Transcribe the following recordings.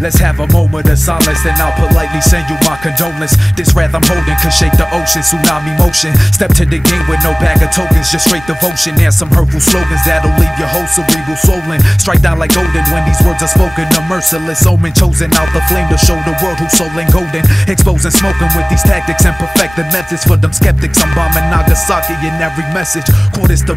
Let's have a moment of silence, then I'll politely send you my condolence. This wrath I'm holding could shake the ocean, tsunami motion. Step to the game with no bag of tokens, just straight devotion. And some hurtful slogans that'll leave your whole cerebral swollen. Strike down like golden when these words are spoken. A merciless omen chosen out the flame to show the world who's soul and golden. Exposing smoking with these tactics and perfected methods for them skeptics. I'm bombing Nagasaki in every message. Quote is the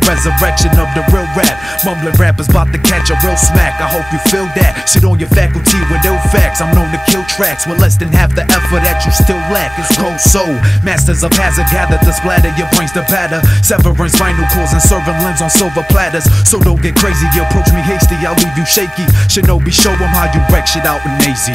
resurrection of the real rap. Mumbling rappers about to catch a real smack. I hope you feel that. Shit on your faculty with facts. I'm known to kill tracks with less than half the effort that you still lack. It's cold soul. Masters of hazard gather to splatter your brains to batter. Severance, spinal cords, and serving limbs on silver platters. So don't get crazy. You approach me hasty, I'll leave you shaky. Shinobi, show them how you wreck shit out in Nazy.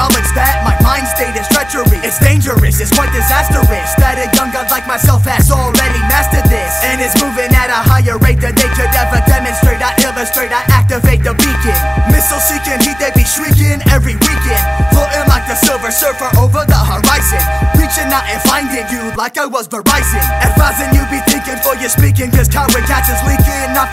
They lack the knowledge that my mind state is treachery. It's dangerous, it's quite disastrous That a young god like myself has already mastered this And is moving at a higher rate than they could ever demonstrate. I illustrate, I activate the beacon. Missile seeking heat, they be shrieking every weekend. Floating like the silver surfer over the horizon. Reaching out and finding you like I was Verizon. Advising you be thinking for your speaking Cause coward cats is leaking. Off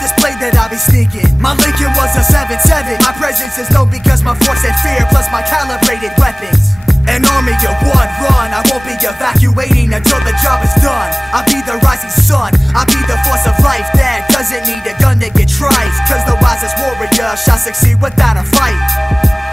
this blade that I be sneaking. My Lincoln was a 7-7 My presence is known because my force and fear Plus my calibrated weapons. An army of one run. I won't be evacuating until the job is done. I'll be the rising sun. I'll be the force of life that doesn't need a gun to get tried Cause the wisest warrior shall succeed without a fight